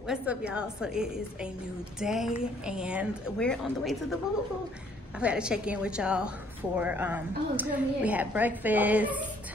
What's up, y'all? So it is a new day, and we're on the way to the pool. I forgot to check in with y'all for um. Oh. We had breakfast.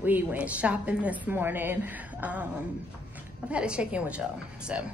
We went shopping this morning. Um, I've had to check in with y'all. So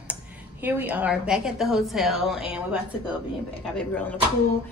here we are back at the hotel, and we're about to go be back. Our baby girl in the pool.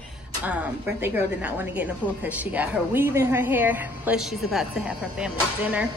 Um, birthday girl did not want to get in the pool because she got her weave in her hair. Plus, she's about to have her family dinner.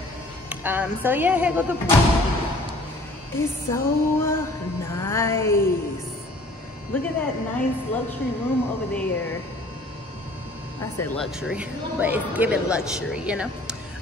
Um, so yeah, here go the pool. It's so nice. Look at that nice luxury room over there. I said luxury, but it's giving luxury, you know?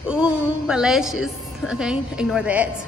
Ooh, my lashes. Okay, ignore that.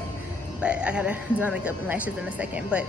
But I gotta do my makeup and lashes in a second. But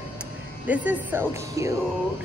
this is so cute.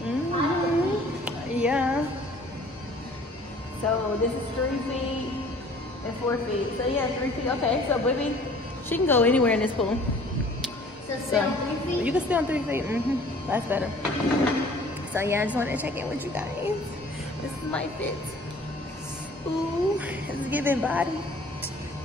Mm -hmm. Yeah. So this is three feet and four feet. So yeah, three feet. Okay, so baby, she can go anywhere in this pool. So stay on three feet? You can stay on three feet. Mm -hmm. That's better. So yeah, I just wanted to check in with you guys. This is my fit. Ooh, it's giving body.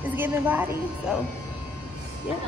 It's giving body. So yeah.